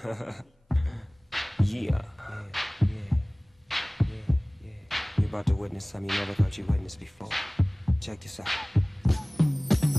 yeah. You're about to witness something you never thought you witnessed before. Check this out.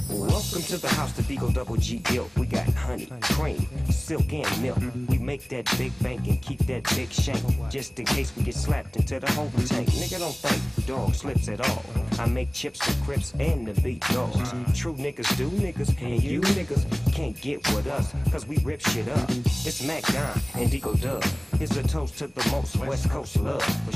Welcome to the house that Eagle Double G built. We got honey, cream, silk, and milk. We make that big bank and keep that big shank. Just in case we get slapped into the whole tank. Nigga don't think dog slips at all. I make chips for crips and the beat dogs. True niggas do niggas, and you niggas can't get with us, cause we rip shit up. It's Mack Don and Eagle Dub. Here's a toast to the most West Coast love. For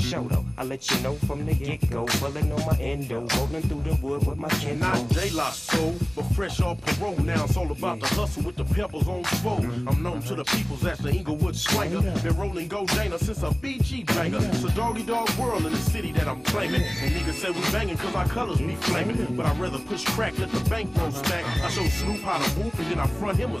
sure though, I let you know from the get go. Pulling on my endo, rolling through the wood with my kin. Not De La Soul, but fresh off parole. Now it's all about the hustle with the pebbles on swole. I'm known to the peoples as the Inglewood Swanger. Been rolling gold Dana since a BG banger. It's a doggy dog world in the city that I'm claiming. And niggas say we banging cause our colors be flaming. But I'd rather push crack, let the bankroll stack. I show Snoop how to whoop and then I front him a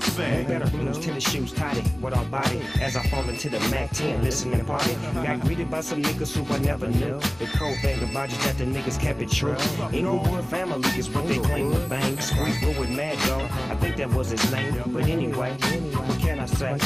sag. Better blues, tennis shoes, tidy with our body. As I fall into the Mack 10, listening party. Got greeted by some niggas who I never knew. The cold thing about you that the niggas kept it true. Inglewood family is what they claim to bang. Squeak with Mad Dog, I think that was his name. But anyway, what can I say?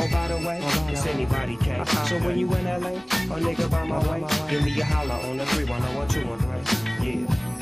Oh, by the way, it's anybody K. So when you in LA, a nigga by my way, give me a holler on the 310 213. Yeah.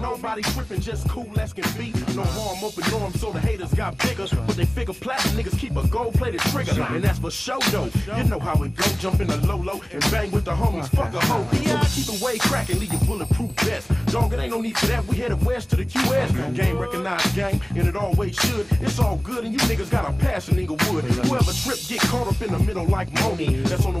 Nobody tripping, just cool as can be. No harm, open norm, so the haters got bigger. But they figure platinum niggas keep a gold plated trigger. And that's for show though. You know how it go, jump in the low low and bang with the homies. Fuck a hoe. Yeah, I keep it way cracking, leave your bulletproof vest. Dog, it ain't no need for that. We headed west to the QS. Mm-hmm. Game recognized gang, and it always should. It's all good, and you niggas got a passion, Inglewood. Mm-hmm. Whoever trip get caught up in the middle like Moni. That's on the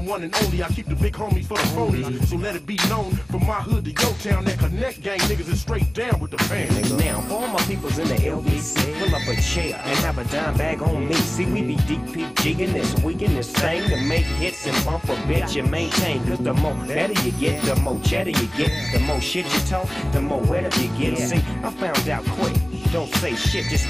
one and only. I keep the big homies for the phonies. So let it be known from my hood to your town that connect gang niggas is straight down with the fans. Now, all my peoples in the LBC, pull up a chair and have a dime bag on me. See, we be DPG in this, we in this thing to make hits and bump a bitch and maintain. Cause the more better you get, the more cheddar you get, the more shit you talk, the more wetter you get. See, I found out quick. Don't say shit, just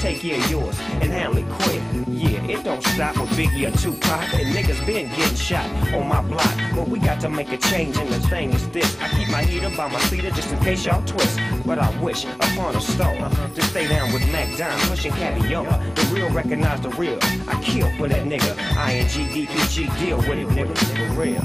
take of yours and handle it quick. Yeah, it don't stop with Biggie or Tupac, and niggas been getting shot on my block. But we got to make a change, and the thing is this: I keep my heater by my seater just in case y'all twist. But I wish upon a star to stay down with Mack Don, pushing caviar. The real recognize the real. I kill for that nigga. ING DPG deal with it, nigga. For real.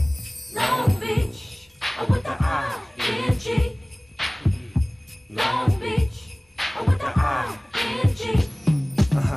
Long Beach, oh, with the I-N-G. Long Beach, with the I-N-G.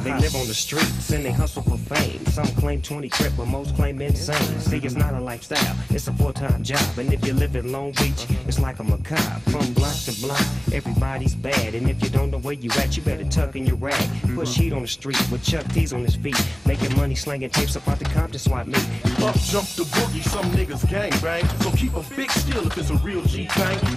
They live on the streets and they hustle for fame. Some claim 20 crip, but most claim insane. See, it's not a lifestyle, it's a full-time job. And if you live in Long Beach, it's like a macabre. From block to block, everybody's bad. And if you don't know where you at, you better tuck in your rag. Push heat on the street with Chuck T's on his feet. Making money slanging tapes up out the Compton swap meet. Up jump the boogie, some niggas gang bang. So keep a big still if it's a real G thing.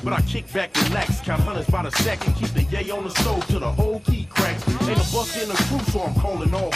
But I kick back, relax, count hundreds by the second. Keep the yay on the stove till the whole key cracks. Ain't a bust in the crew, so I'm calling all.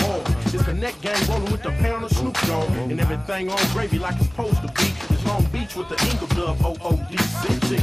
It's the neck gang rolling with the pound of Snoop Dogg. And everything on gravy like it's supposed to be. It's Long Beach with the Ingle Dub O-O-D-C-T.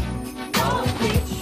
Long Beach,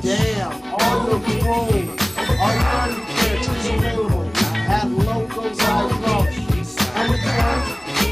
down. All your chrome, all repairs is available at Locals Hydraulic. I'm the current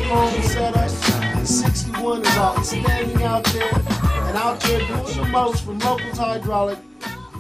chrome setup. The 61 is outstanding out there. And out there doing the most from Locals Hydraulic.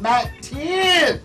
Mack 10.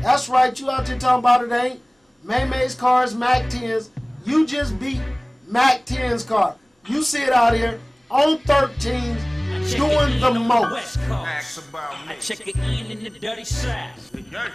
That's right, you out there talking about it ain't. May May's cars, Mack 10s. You just beat Mack 10's car. You see it out here on 13s doing the most. I check it in in the dirty south.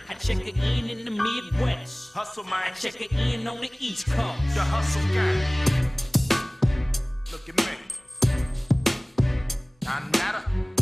I check it in in the Midwest. Hustle, I check it in on the East Coast. The hustle gang. Look at me. Another. Papa down.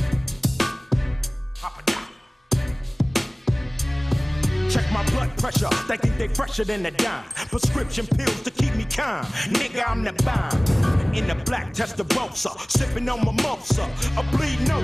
Check my blood pressure. They think they fresher than a dime. Prescription pills to keep me calm. Nigga, I'm the bomb. In the black Testarossa, sipping on mimosa. A bleed no.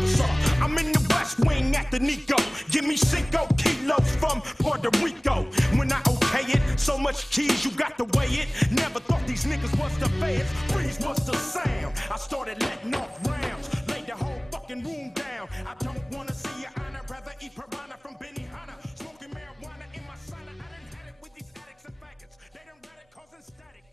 I'm in the West Wing at the Nico. Give me cinco kilos from Puerto Rico. When I okay it, so much cheese you got to weigh it. Never thought these niggas was the feds. Freeze was the sound. I started letting off rounds. Laid the whole fucking room down. I don't wanna see your honor, rather eat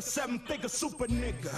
Bigger seven figure super nigga.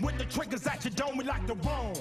With the triggers at your dome, we like to roam.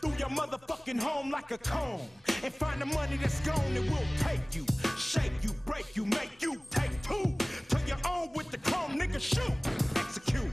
Through your motherfucking home like a comb. And find the money that's gone, it will take you. Shake you, break you, make you take two. To your own with the chrome, nigga, shoot. Execute.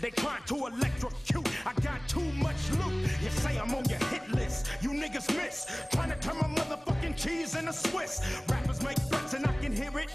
They trying to electrocute. I got too much loot. You say I'm on your hit list. You niggas miss. Trying to turn my motherfucking cheese into Swiss. Rappers make threats and I can hear it.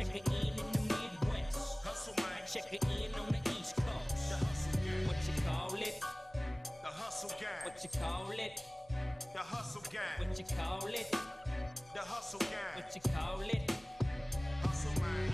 About me. Checking in in the Midwest. Hustle, man. Checking in on the East Coast. The hustle gang. What you call it? The hustle gang. What you call it? The hustle gang. What you call it? The hustle gang. What you call it? Hustle, man.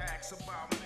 Ask about me.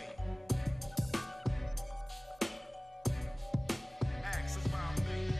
Ask about me.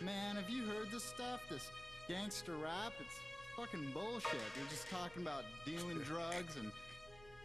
Man, have you heard this stuff? This gangster rap? It's fucking bullshit. They're just talking about dealing drugs and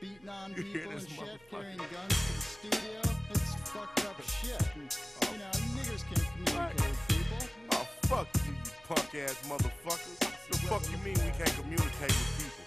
beating on people and shit, carrying guns to the studio. It's fucked up oh. shit. And, you know, you niggers can't communicate with people. Oh, fuck you, you punk ass motherfuckers. The fuck you mean we can't communicate with people?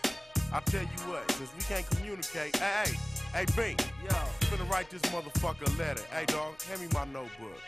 I tell you what, since we can't communicate, hey, hey, hey, B, yo, finna write this motherfucker a letter. Hey, dog, hand me my notebook.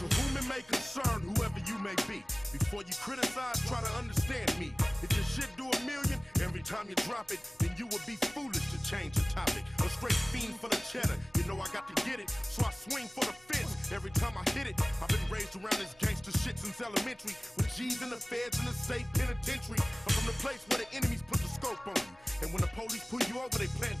To whom it may concern, whoever you may be. Before you criticize, try to understand me. If your shit do a million, every time you drop it, then you would be foolish to change the topic. A straight fiend for the cheddar. You know I got to get it, so I swing for the fence. Every time I hit it, I've been raised around this gangster shit since elementary. With G's in the feds in the state penitentiary. I'm from the place where the enemies put the scope on you. And when the police pull you over, they plant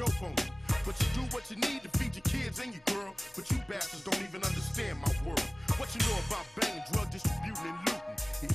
dope on you. But you do what you need to feed your kids and your girl. But you bastards don't even understand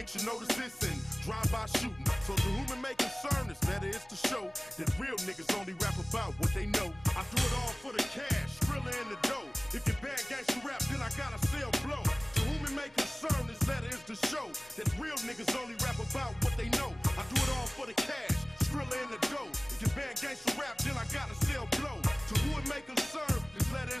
Eviction notices and drive-by shooting. So to whom it may concern, this letter is to show that real niggas only rap about what they know. I do it all for the cash, Skrilla in the dough. If you bad gangster rap, then I gotta sell blow. To whom it may concern, this letter is to show that real niggas only rap about what they know. I do it all for the cash, Skrilla in the dough. If you bad gangster rap, then I gotta sell blow. To who it may concern, this letter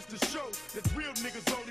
is to show that real niggas only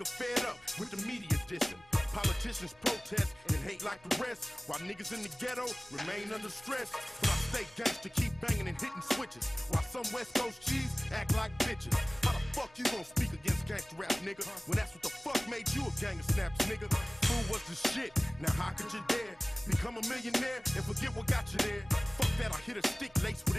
nigga fed up with the media dissing. Politicians protest and hate like the rest, while niggas in the ghetto remain under stress. But I stay gangster, keep banging and hitting switches, while some West Coast G's act like bitches. How the fuck you gon' speak against gangster rap, nigga? When that's what the fuck made you a gang of snaps, nigga. Fool was the shit. Now how could you dare become a millionaire and forget what got you there? Fuck that, I hit a stick laced with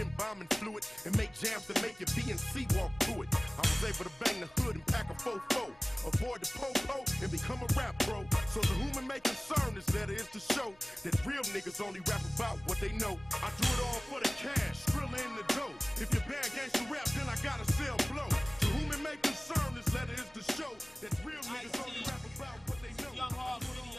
embalming fluid and make jams that make your BNC walk through it. I was able to bang the hood and pack a fofo, avoid the po-po and become a rap pro. So the whom it may concern, this letter is to show that real niggas only rap about what they know. I do it all for the cash, Skrilla in the dough. If you're bad gangster rap, then I gotta sell blow. To whom it may concern, this letter is to show that real niggas only rap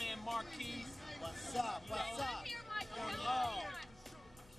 man Marquise. What's up? What's you up? Here, Mike.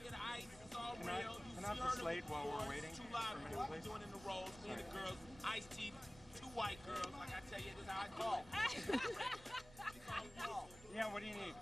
Get ice. It's all can real. I, can you I have the slate while we're waiting? Two live people doing in the roles. Me and the girls. Ice teeth. Two white girls. Like I tell you, this is how I do yeah. What do you need?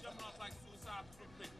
jumping off like suicide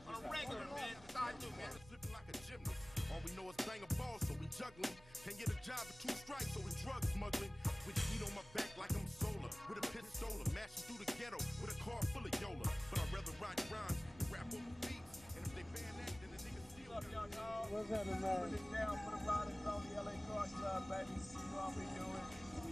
on a regular man. I do, man. Flipping like a gymnast. All we know is bang a ball, so we juggling. Can't get a job with two strikes, so we drug smuggling. With heat on my back like I'm solar. With a pistola, mashing through the ghetto with a car full of Yola. But I'd rather write rhymes and rap over beats. And if they ban that, then the niggas still. What's up, young dog? What's happening, man? Put it down for the riders on the LA Car Club, baby. You know how we do it.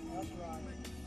That's right.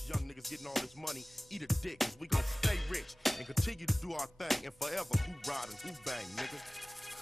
Us young niggas getting all this money, eat a dick, cause we gon' stay rich and continue to do our thing and forever who ride and who bang, nigga.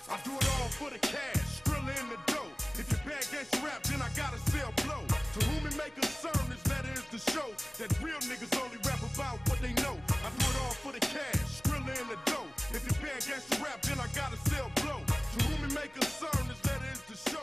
I do it all for the cash, Skrilla in the dough. If you bad against rap, then I gotta sell blow. To whom it may concern is that is the show. That real niggas only rap about what they know. I do it all for the cash, Skrilla in the dough. If you bad against rap, then I gotta sell blow. To whom it may concern is that is the show.